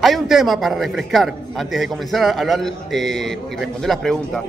Hay un tema para refrescar, antes de comenzar a hablar eh, y responder las preguntas.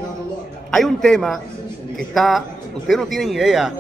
Hay un tema que está, ustedes no tienen idea,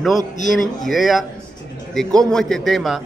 no tienen idea de cómo este tema,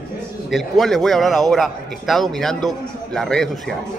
del cual les voy a hablar ahora, está dominando las redes sociales.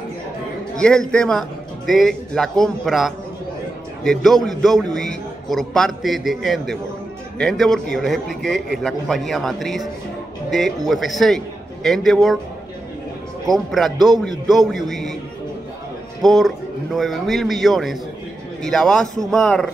Y es el tema de la compra de WWE por parte de Endeavor. Endeavor, que yo les expliqué, es la compañía matriz de UFC. Endeavor compra WWE por 9 mil millones y la va a sumar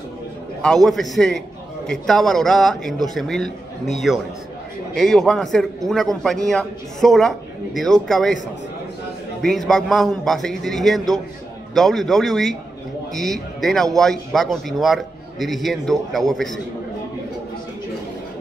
a UFC que está valorada en 12 mil millones. Ellos van a ser una compañía sola de dos cabezas. Vince McMahon va a seguir dirigiendo WWE y Dana White va a continuar dirigiendo la UFC.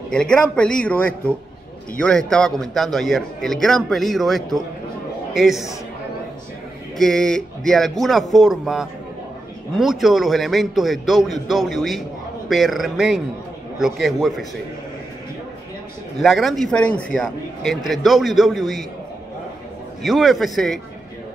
El gran peligro de esto, y yo les estaba comentando ayer, el gran peligro de esto es que de alguna forma muchos de los elementos de WWE permen lo que es UFC. La gran diferencia entre WWE y UFC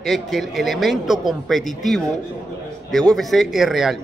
es que el elemento competitivo de UFC es real.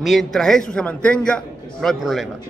Mientras eso se mantenga, no hay problema.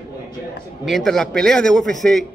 Mientras las peleas de UFC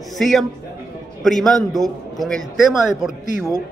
sigan primando con el tema deportivo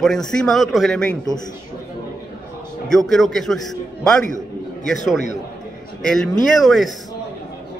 por encima de otros elementos, yo creo que eso es válido y es sólido. El miedo es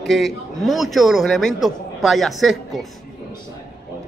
que muchos de los elementos payasescos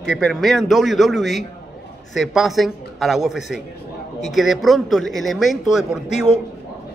que permean WWE se pasen a la UFC y que de pronto el elemento deportivo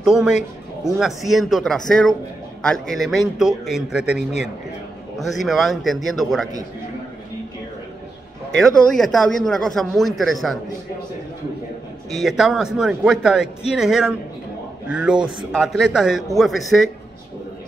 tome un asiento trasero al elemento entretenimiento. No sé si me van entendiendo por aquí. El otro día estaba viendo una cosa muy interesante y estaban haciendo una encuesta de quiénes eran los atletas de UFC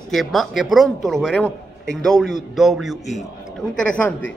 que, que pronto los veremos en WWE. Esto es interesante.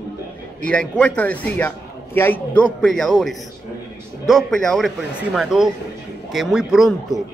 Y la encuesta decía que hay dos peleadores, dos peleadores por encima de todo, que muy pronto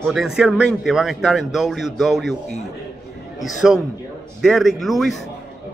potencialmente van a estar en WWE. Y son Derrick Lewis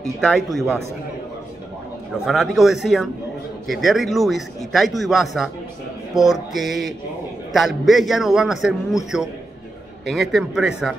y Taito Ibasa. Los fanáticos decían que Derrick Lewis y Taito Ibasa, porque tal vez ya no van a hacer mucho en esta empresa,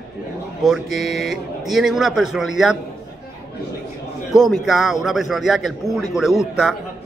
porque tienen una personalidad cómica, una personalidad que al público le gusta,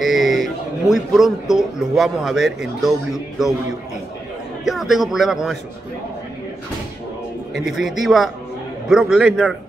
eh, muy pronto los vamos a ver en WWE. Yo no tengo problema con eso. En definitiva, Brock Lesnar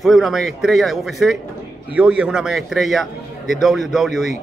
fue una mega estrella de UFC y hoy es una mega estrella de WWE.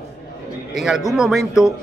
En algún momento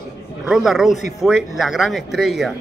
Ronda Rousey fue la gran estrella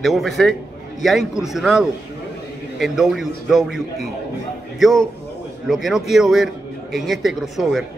de UFC y ha incursionado en WWE. Yo lo que no quiero ver en este crossover,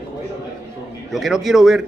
lo que no quiero ver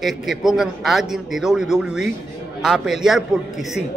es que pongan a alguien de WWE a pelear porque sí,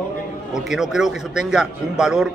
porque no creo que eso tenga un valor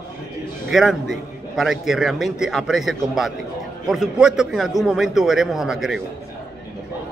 grande para el que realmente aprecie el combate. Por supuesto que en algún momento veremos a McGregor.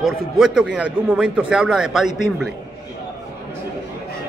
Por supuesto que en algún momento se habla de Paddy Pimble.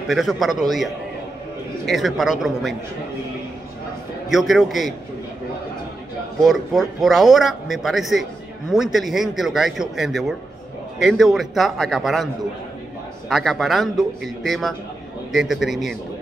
Pero eso es para otro día. Eso es para otro momento. Yo creo que por, por, ahora me parece muy inteligente lo que ha hecho Endeavor. Endeavor está acaparando, acaparando el tema de entretenimiento.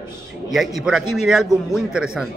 Y, y por aquí viene algo muy interesante.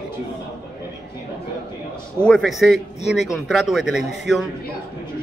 UFC tiene contrato de televisión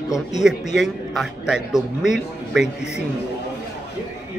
con ESPN hasta el 2025.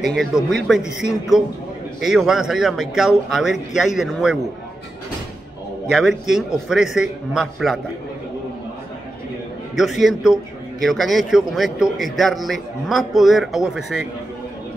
En el 2025 ellos van a salir al mercado a ver qué hay de nuevo y a ver quién ofrece más plata. Yo siento que lo que han hecho con esto es darle más poder a UFC,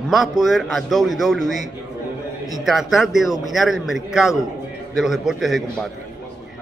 más poder a WWE y tratar de dominar el mercado de los deportes de combate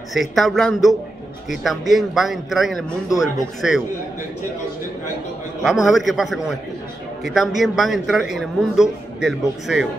se está hablando que también van a entrar en el mundo del boxeo. Vamos a ver qué pasa con esto. Que también van a entrar en el mundo del boxeo.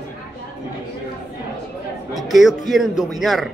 Y que ellos quieren dominar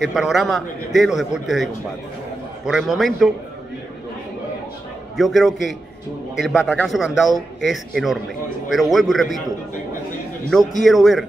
el panorama de los deportes de combate. Por el momento, yo creo que el batacazo que han dado es enorme. Pero vuelvo y repito, no quiero ver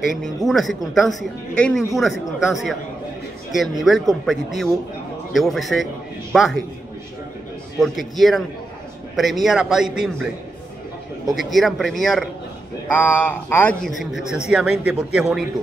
en ninguna circunstancia, en ninguna circunstancia, que el nivel competitivo de UFC baje porque quieran premiar a Paddy Pimble o que quieran premiar a, alguien sencillamente porque es bonito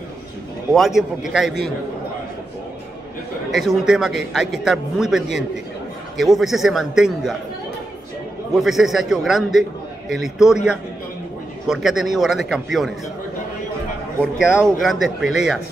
o alguien porque cae bien. Eso es un tema que hay que estar muy pendiente. Que UFC se mantenga. UFC se ha hecho grande en la historia porque ha tenido grandes campeones, porque ha dado grandes peleas,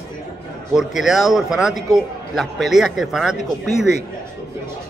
porque le ha dado al fanático las peleas que el fanático pide,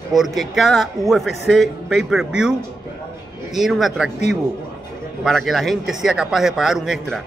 porque cada UFC pay-per-view tiene un atractivo para que la gente sea capaz de pagar un extra.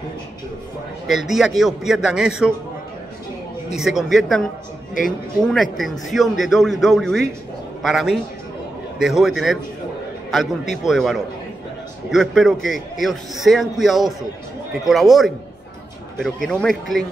El día que ellos pierdan eso y se conviertan en una extensión de WWE, para mí dejó de tener algún tipo de valor. Yo espero que ellos sean cuidadosos, que colaboren, pero que no mezclen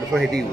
los objetivos.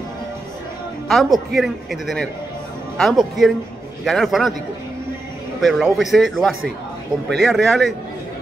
Ambos quieren entretener, ambos quieren ganar fanáticos, pero la UFC lo hace con peleas reales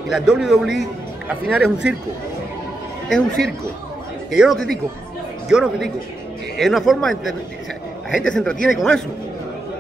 y la WWE al final es un circo. Es un circo. Que yo no critico, yo no critico. Es una forma de la gente se entretiene con eso.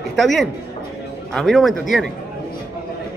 Está bien. A mí no me entretiene.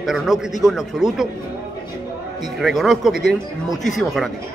Pero no critico en absoluto y reconozco que tienen muchísimos fanáticos.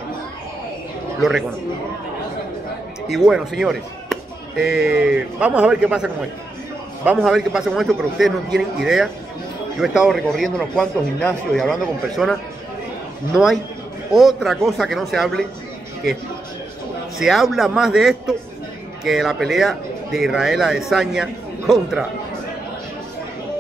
Lo reconozco. Y bueno, señores, eh, vamos a ver qué pasa con esto. Vamos a ver qué pasa con esto, pero ustedes no tienen idea. Yo he estado recorriendo unos cuantos gimnasios y hablando con personas. No hay otra cosa que no se hable que esto. Se habla más de esto que de la pelea de Israel Adesanya contra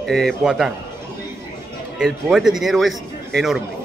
eh, Poatán. El poder dinero es enorme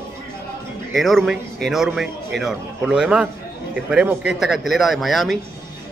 enorme, enorme, enorme. Por lo demás, esperemos que esta cartelera de Miami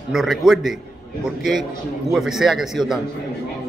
nos recuerde por qué UFC ha crecido tanto.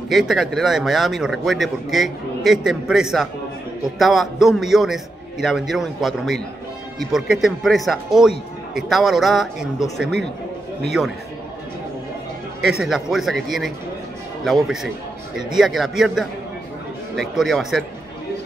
Que esta cartelera de Miami nos recuerde por qué esta empresa costaba 2 millones y la vendieron en 4 mil. Y por qué esta empresa hoy está valorada en 12 mil millones. Esa es la fuerza que tiene la UFC. El día que la pierda, la historia va a ser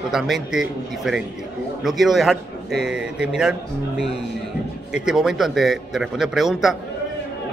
totalmente diferente. No quiero dejar eh, terminar este momento antes de responder preguntas,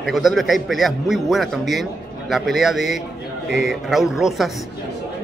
recordándoles que hay peleas muy buenas también. La pelea de eh, Raúl Rosas,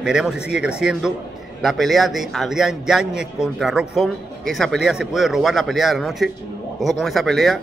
veremos si sigue creciendo. La pelea de Adrián Yáñez contra Rock Font, esa pelea se puede robar la pelea de la noche. Ojo con esa pelea.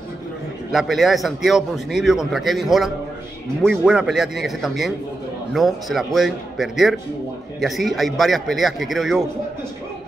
La pelea de Santiago Poncinibio contra Kevin Holland, muy buena pelea tiene que ser también. No se la pueden perder. Y así hay varias peleas que creo yo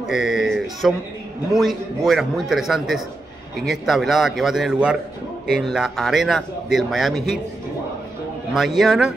eh, son muy buenas, muy interesantes en esta velada que va a tener lugar en la arena del Miami Heat. Mañana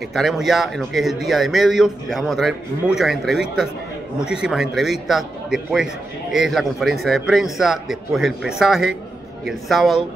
estaremos ya en lo que es el día de medios, les vamos a traer muchas entrevistas, muchísimas entrevistas, después es la conferencia de prensa, después el pesaje y el sábado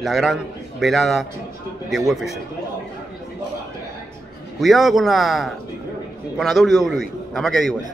la gran velada de UFC. Cuidado con la con la WWE, nada más que digo eso.